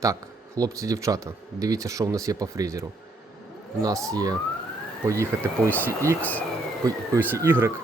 Так, хлопці, дівчата, дивіться, що в нас є по фрізеру. У нас є поїхати по осі X, по, по осі Y.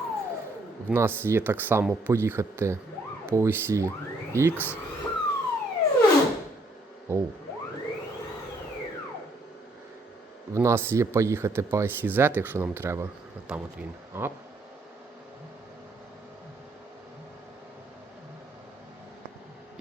В нас є так само поїхати по осі X. Оу. В нас є поїхати по осі Z, якщо нам треба. А там от він. Ап.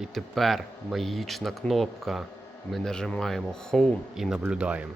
І тепер магічна кнопка. Ми нажимаємо Home і наблюдаємо.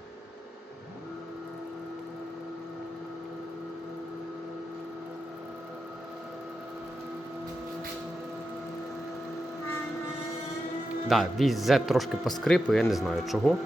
Да, вісь Z трошки поскрипує, я не знаю чого.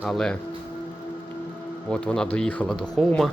Але от вона доїхала до хоума.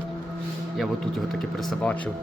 Я отут його таки присобачив.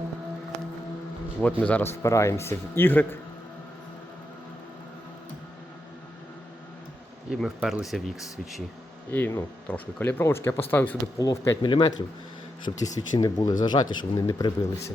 От ми зараз впираємося в Y. І ми вперлися в X свічі. І ну, трошки калібровочки. Я поставив сюди полов 5 мм, щоб ті свічі не були зажаті, щоб вони не прибилися.